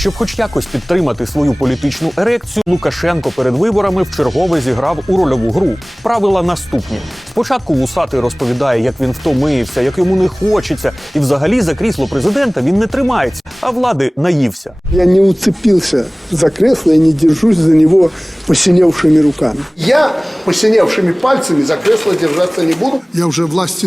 Щоб хоч якось підтримати свою політичну ерекцію, Лукашенко перед виборами вчергове зіграв у рольову гру. Правила наступні: спочатку вусатий розповідає, як він втомився, як йому не хочеться, і взагалі за крісло президента він не тримається, а влади наївся. Я не уцепился за кресло и не держусь за него посиневшими руками. Я посиневшими пальцами за кресло держаться не буду. Я уже власти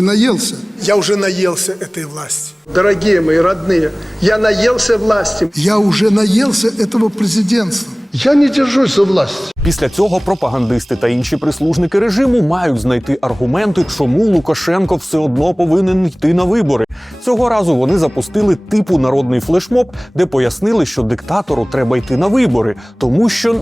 наелся. Я уже наелся этой власти. Дорогие мои родные, я наелся власти. Я уже наелся этого президентства. Я не держусь за власть. Після цього пропагандисти та інші прислужники режиму мають знайти аргументи, чому Лукашенко все одно повинен йти на вибори. Цього разу вони запустили типу народний флешмоб, де пояснили, що диктатору треба йти на вибори, тому що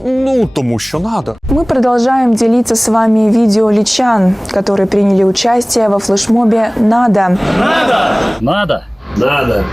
ну тому що надо. Ми продовжуємо ділитися з вами відео лічан, які прийняли участь во флешмобі «Надо». Надо? Надо. надо. надо!